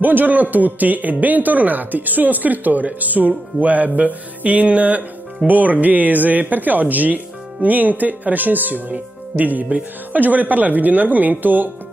Buongiorno a tutti e bentornati su uno scrittore sul web in borghese perché oggi niente recensioni di libri. Oggi vorrei parlarvi di un argomento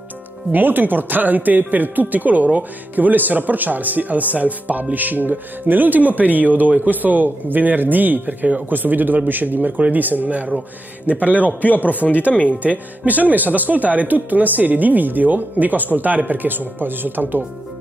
molto importante per tutti coloro che volessero approcciarsi al self-publishing. Nell'ultimo periodo, e questo venerdì, perché questo video dovrebbe uscire di mercoledì se non erro, ne parlerò più approfonditamente, mi sono messo ad ascoltare tutta una serie di video, dico ascoltare perché sono quasi soltanto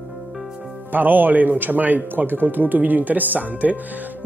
parole, non c'è mai qualche contenuto video interessante,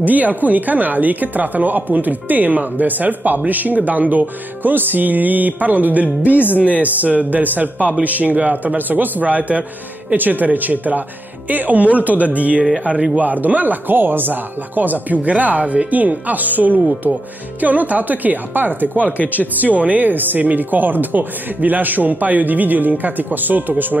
di alcuni canali che trattano appunto il tema del self-publishing, dando consigli, parlando del business del self-publishing attraverso Ghostwriter, eccetera, eccetera. E ho molto da dire al riguardo, ma la cosa, la cosa più grave in assoluto che ho notato è che a parte qualche eccezione, se mi ricordo vi lascio un paio di video linkati qua sotto che sono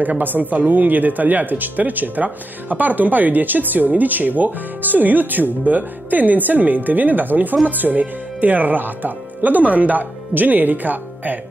anche abbastanza lunghi e dettagliati eccetera eccetera, a parte un paio di eccezioni dicevo, su YouTube tendenzialmente viene data un'informazione errata. La domanda generica è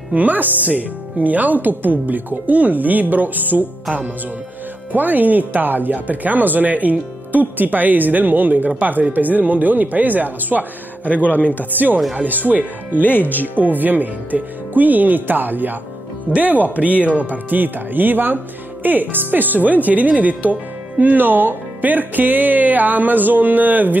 ma se mi autopubblico un libro su Amazon qua in Italia, perché Amazon è in tutti i paesi del mondo, in gran parte dei paesi del mondo, e ogni paese ha la sua regolamentazione, ha le sue leggi ovviamente. Qui in Italia devo aprire una partita IVA e spesso e volentieri viene detto no, perché Amazon vi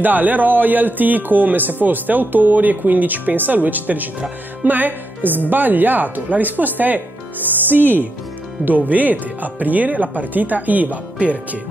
dà le royalty come se foste autori e quindi ci pensa lui, eccetera, eccetera. Ma è sbagliato. La risposta è sì dovete aprire la partita IVA. Perché?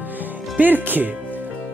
Perché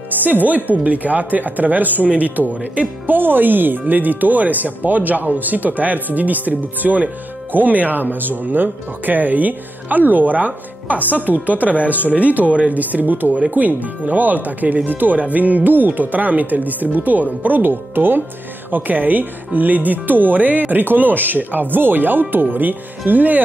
se voi pubblicate attraverso un editore e poi l'editore si appoggia a un sito terzo di distribuzione come Amazon, ok? Allora passa tutto attraverso l'editore e il distributore. Quindi, una volta che l'editore ha venduto tramite il distributore un prodotto, ok? L'editore riconosce a voi autori le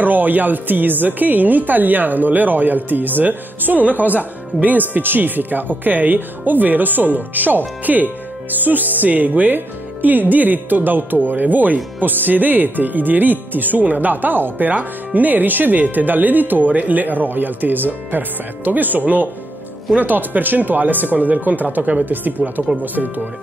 royalties, che in italiano le royalties sono una cosa ben specifica, ok? Ovvero sono ciò che sussegue il diritto d'autore. Voi possedete i diritti su una data opera, ne ricevete dall'editore le royalties. Perfetto, che sono una tot percentuale a seconda del contratto che avete stipulato col vostro editore.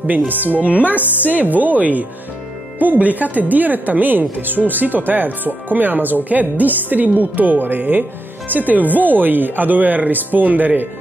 Benissimo, ma se voi pubblicate direttamente su un sito terzo come Amazon che è distributore, siete voi a dover rispondere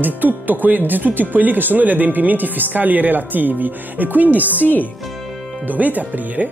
di, que- di tutti quelli che sono gli adempimenti fiscali relativi e quindi sì, dovete aprire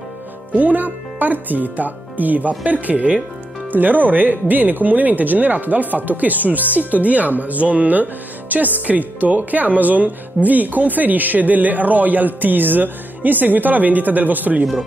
una partita IVA perché L'errore viene comunemente generato dal fatto che sul sito di Amazon c'è scritto che Amazon vi conferisce delle royalties in seguito alla vendita del vostro libro.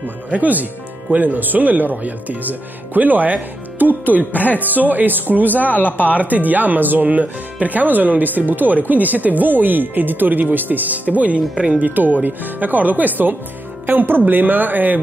Ma non è così. Quelle non sono le royalties. Quello è tutto il prezzo esclusa la parte di Amazon, perché Amazon è un distributore, quindi siete voi editori di voi stessi, siete voi gli imprenditori, d'accordo? Questo è un problema eh,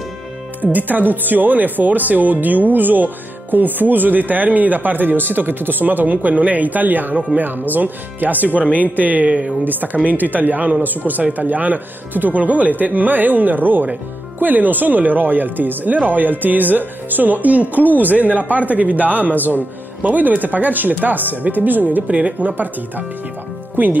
di traduzione forse o di uso confuso dei termini da parte di un sito che tutto sommato comunque non è italiano come Amazon, che ha sicuramente un distaccamento italiano, una succursale italiana, tutto quello che volete, ma è un errore. Quelle non sono le royalties, le royalties sono incluse nella parte che vi dà Amazon, ma voi dovete pagarci le tasse, avete bisogno di aprire una partita IVA. Quindi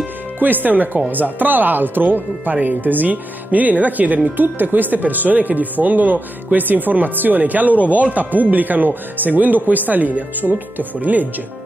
questa è una cosa. Tra l'altro, parentesi, mi viene da chiedermi tutte queste persone che diffondono queste informazioni, che a loro volta pubblicano seguendo questa linea, sono tutte fuori legge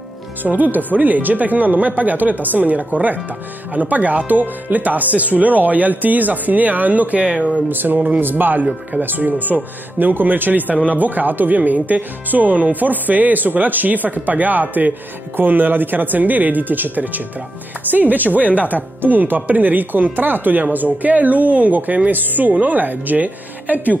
sono tutte fuori legge perché non hanno mai pagato le tasse in maniera corretta. Hanno pagato le tasse sulle royalties a fine anno che, se non sbaglio, perché adesso io non sono né un commercialista né un avvocato ovviamente, sono un forfait su quella cifra che pagate con la dichiarazione dei redditi eccetera eccetera. Se invece voi andate appunto a prendere il contratto di Amazon che è lungo, che nessuno legge, è più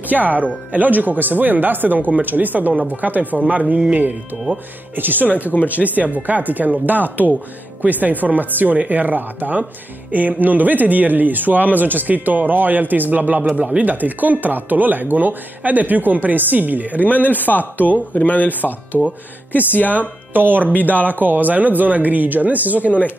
chiaro. È logico che se voi andaste da un commercialista o da un avvocato a informarvi in merito, e ci sono anche commercialisti e avvocati che hanno dato questa informazione errata e non dovete dirgli su Amazon c'è scritto royalties bla bla bla bla, gli date il contratto, lo leggono ed è più comprensibile. Rimane il fatto, rimane il fatto che sia torbida la cosa, è una zona grigia, nel senso che non è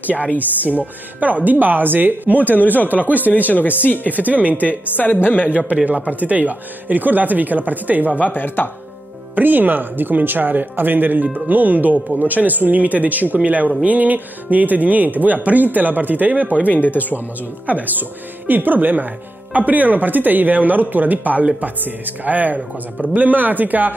chiarissimo. Però di base molti hanno risolto la questione dicendo che sì, effettivamente sarebbe meglio aprire la partita IVA. E ricordatevi che la partita IVA va aperta prima di cominciare a vendere il libro, non dopo, non c'è nessun limite dei 5.000 euro minimi, niente di niente, voi aprite la partita IVA e poi vendete su Amazon. Adesso, il problema è Aprire una partita IVA è una rottura di palle pazzesca, è una cosa problematica,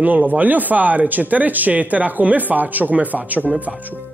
non lo voglio fare, eccetera, eccetera. Come faccio, come faccio, come faccio?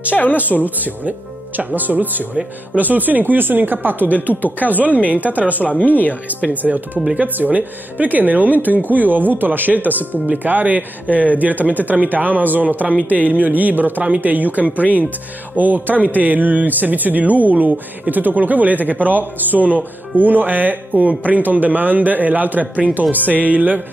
C'è una soluzione c'è una soluzione, una soluzione in cui io sono incappato del tutto casualmente attraverso la mia esperienza di autopubblicazione, perché nel momento in cui ho avuto la scelta se pubblicare eh, direttamente tramite Amazon o tramite il mio libro, tramite You Can Print o tramite il servizio di Lulu e tutto quello che volete, che però sono uno è un print on demand e l'altro è print on sale,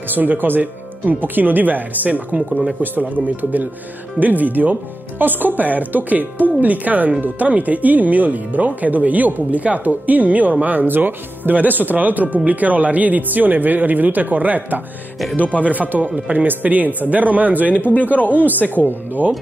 che sono due cose un pochino diverse, ma comunque non è questo l'argomento del, del video ho scoperto che pubblicando tramite il mio libro, che è dove io ho pubblicato il mio romanzo, dove adesso tra l'altro pubblicherò la riedizione riveduta e corretta, eh, dopo aver fatto la prima esperienza del romanzo e ne pubblicherò un secondo,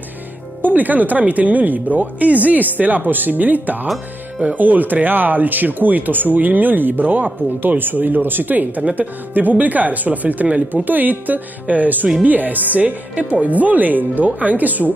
pubblicando tramite il mio libro esiste la possibilità eh, oltre al circuito su il mio libro, appunto il, suo, il loro sito internet, di pubblicare sulla feltrinelli.it, eh, su IBS e poi volendo anche su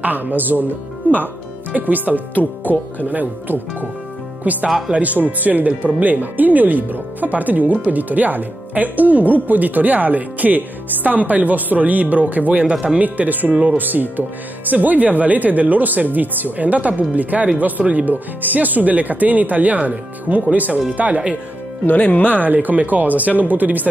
Amazon. Ma, e qui sta il trucco, che non è un trucco, qui sta la risoluzione del problema. Il mio libro fa parte di un gruppo editoriale. È un gruppo editoriale che stampa il vostro libro che voi andate a mettere sul loro sito. Se voi vi avvalete del loro servizio e andate a pubblicare il vostro libro sia su delle catene italiane, che comunque noi siamo in Italia e non è male come cosa, sia da un punto di vista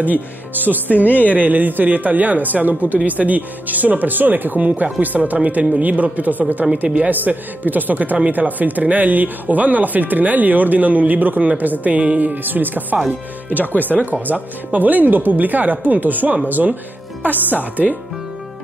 di sostenere l'editoria italiana, sia da un punto di vista di ci sono persone che comunque acquistano tramite il mio libro piuttosto che tramite IBS, piuttosto che tramite la Feltrinelli o vanno alla Feltrinelli e ordinano un libro che non è presente sugli scaffali. E già questa è una cosa, ma volendo pubblicare appunto su Amazon, passate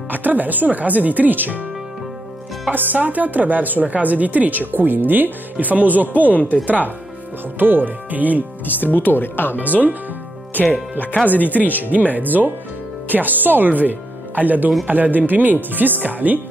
attraverso una casa editrice. Passate attraverso una casa editrice, quindi il famoso ponte tra l'autore e il distributore Amazon, che è la casa editrice di mezzo che assolve agli, ad- agli adempimenti fiscali,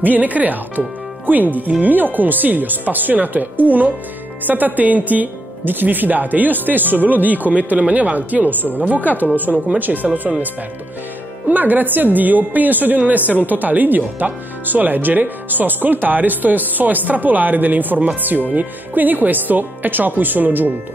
viene creato. Quindi il mio consiglio spassionato è uno, state attenti di chi vi fidate. Io stesso ve lo dico, metto le mani avanti, io non sono un avvocato, non sono un commercialista, non sono un esperto ma grazie a Dio penso di non essere un totale idiota, so leggere, so ascoltare, so estrapolare delle informazioni, quindi questo è ciò a cui sono giunto.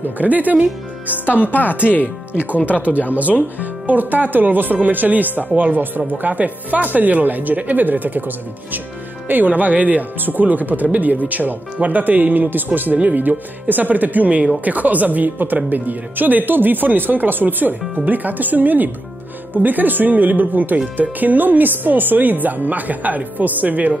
Non credetemi? Stampate il contratto di Amazon, portatelo al vostro commercialista o al vostro avvocato e fateglielo leggere e vedrete che cosa vi dice. E io una vaga idea su quello che potrebbe dirvi ce l'ho. Guardate i minuti scorsi del mio video e saprete più o meno che cosa vi potrebbe dire. Ci ho detto, vi fornisco anche la soluzione. Pubblicate sul mio libro pubblicare su ilmiolibro.it che non mi sponsorizza, magari fosse vero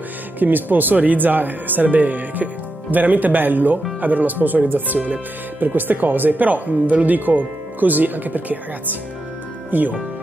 che mi sponsorizza, eh, sarebbe veramente bello avere una sponsorizzazione per queste cose, però mm, ve lo dico così anche perché ragazzi, io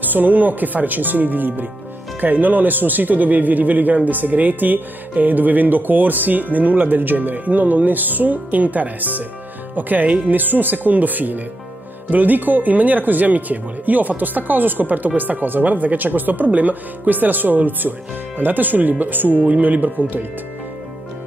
sono uno che fa recensioni di libri. ok? non ho nessun sito dove vi rivelo i grandi segreti, eh, dove vendo corsi, né nulla del genere. Non ho nessun interesse, ok? Nessun secondo fine. Ve lo dico in maniera così amichevole. Io ho fatto sta cosa, ho scoperto questa cosa, guardate che c'è questo problema, questa è la soluzione. Andate sul, libro, su ilmiolibro.it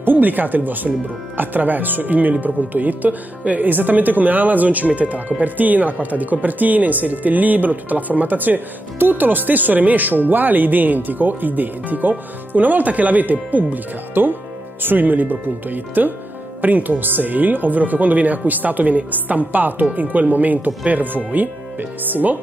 pubblicate il vostro libro attraverso il mio libro.it, eh, esattamente come Amazon ci mettete la copertina, la quarta di copertina, inserite il libro, tutta la formattazione, tutto lo stesso remation uguale, identico, identico, una volta che l'avete pubblicato su il mio libro.it print on sale, ovvero che quando viene acquistato viene stampato in quel momento per voi, benissimo.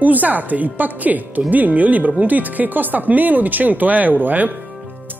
Usate il pacchetto di ilmiolibro.it che costa meno di 100 euro, eh?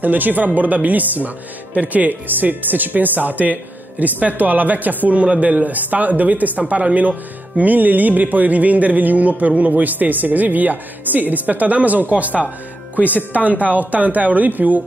è una cifra abbordabilissima perché se, se ci pensate rispetto alla vecchia formula del sta- dovete stampare almeno mille libri e poi rivenderveli uno per uno voi stessi e così via, sì rispetto ad Amazon costa quei 70-80 euro di più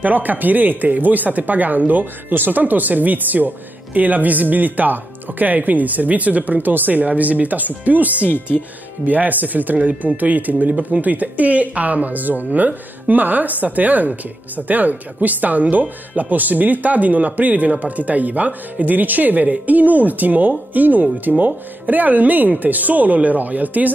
però capirete, voi state pagando non soltanto il servizio e la visibilità, ok? Quindi il servizio del print on sale e la visibilità su più siti, IBS, filtrinelli.it, il mio libro.it e Amazon, ma state anche, state anche acquistando la possibilità di non aprirvi una partita IVA e di ricevere in ultimo, in ultimo, realmente solo le royalties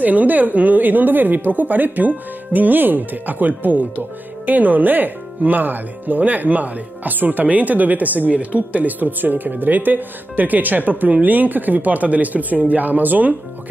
e non, de- e non dovervi preoccupare più di niente a quel punto. E non è male, non è male. Assolutamente dovete seguire tutte le istruzioni che vedrete perché c'è proprio un link che vi porta delle istruzioni di Amazon, ok?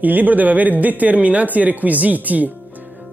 Il libro deve avere determinati requisiti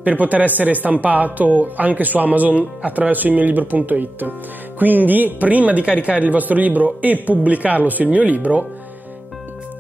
per poter essere stampato anche su Amazon attraverso il mio libro.it. Quindi, prima di caricare il vostro libro e pubblicarlo sul mio libro,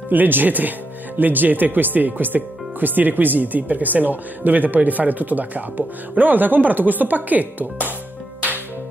leggete, leggete questi, queste, questi requisiti, perché se no dovete poi rifare tutto da capo. Una volta comprato questo pacchetto,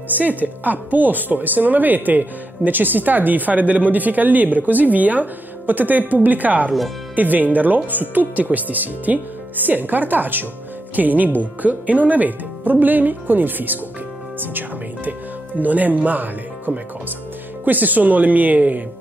siete a posto e se non avete necessità di fare delle modifiche al libro e così via, potete pubblicarlo e venderlo su tutti questi siti, sia in cartaceo che in ebook e non avete problemi con il fisco, che sinceramente non è male come cosa. Queste sono le mie,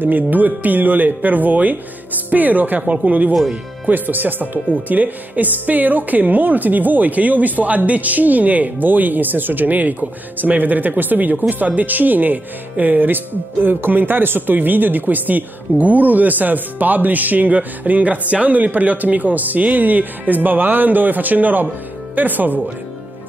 le mie due pillole per voi. Spero che a qualcuno di voi questo sia stato utile e spero che molti di voi, che io ho visto a decine, voi in senso generico, se mai vedrete questo video, che ho visto a decine eh, ris- eh, commentare sotto i video di questi guru del self-publishing, ringraziandoli per gli ottimi consigli e sbavando e facendo roba. Per favore,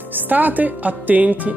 state attenti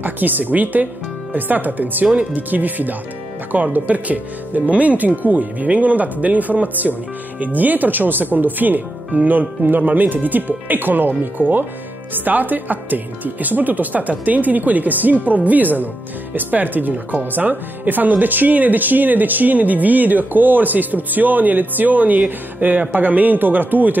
a chi seguite, prestate attenzione di chi vi fidate d'accordo? Perché nel momento in cui vi vengono date delle informazioni e dietro c'è un secondo fine, no- normalmente di tipo economico, state attenti e soprattutto state attenti di quelli che si improvvisano esperti di una cosa e fanno decine e decine e decine di video e corsi, istruzioni e lezioni eh, a pagamento gratuito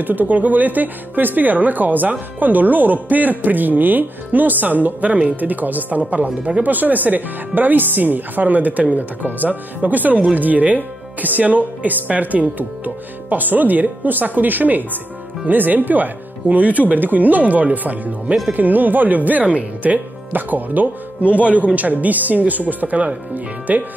e tutto quello che volete per spiegare una cosa quando loro per primi non sanno veramente di cosa stanno parlando. Perché possono essere bravissimi a fare una determinata cosa ma questo non vuol dire che siano esperti in tutto. Possono dire un sacco di scemenze. Un esempio è uno youtuber di cui non voglio fare il nome perché non voglio veramente, d'accordo, non voglio cominciare dissing su questo canale, niente,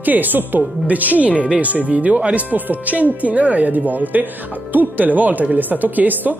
che sotto decine dei suoi video ha risposto centinaia di volte, a tutte le volte che le è stato chiesto,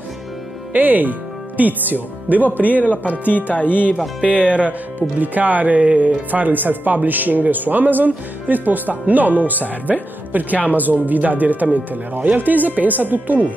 ehi, tizio, devo aprire la partita IVA per pubblicare, fare il self-publishing su Amazon? Risposta no, non serve, perché Amazon vi dà direttamente le royalties e pensa a tutto lui.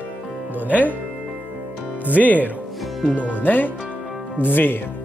Non è vero, non è vero.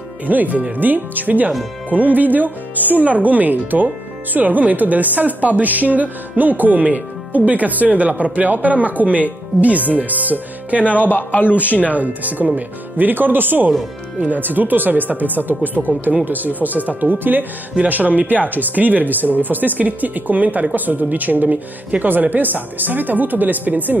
E noi venerdì ci vediamo con un video sull'argomento, sull'argomento del self-publishing non come pubblicazione della propria opera, ma come business, che è una roba allucinante, secondo me. Vi ricordo solo innanzitutto se aveste apprezzato questo contenuto e se vi fosse stato utile di lasciare un mi piace, iscrivervi se non vi foste iscritti e commentare qua sotto dicendomi che cosa ne pensate, se avete avuto delle esperienze in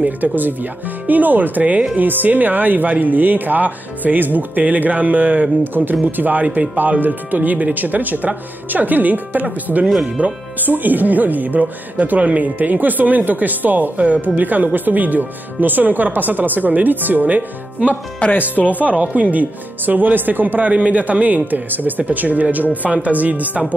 merito e così via. Inoltre, insieme ai vari link a Facebook, Telegram, ehm, contributi vari, PayPal, del tutto liberi, eccetera, eccetera, c'è anche il link per l'acquisto del mio libro su il mio libro, naturalmente. In questo momento che sto eh, pubblicando questo video non sono ancora passata la seconda edizione, ma presto lo farò, quindi se lo voleste comprare immediatamente, se aveste piacere di leggere un fantasy di stampo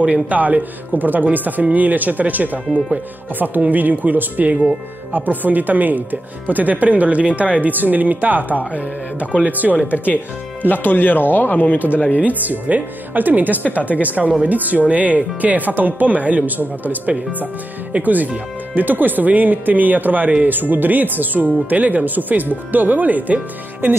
orientale con protagonista femminile, eccetera, eccetera, comunque ho fatto un video in cui lo spiego approfonditamente. Potete prenderlo e diventerà edizione limitata eh, da collezione perché la toglierò al momento della riedizione, altrimenti aspettate che esca una nuova edizione che è fatta un po' meglio, mi sono fatto l'esperienza e così via. Detto questo, venitemi a trovare su Goodreads, su Telegram, su Facebook, dove volete e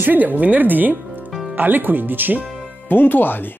ci vediamo venerdì alle 15 puntuali.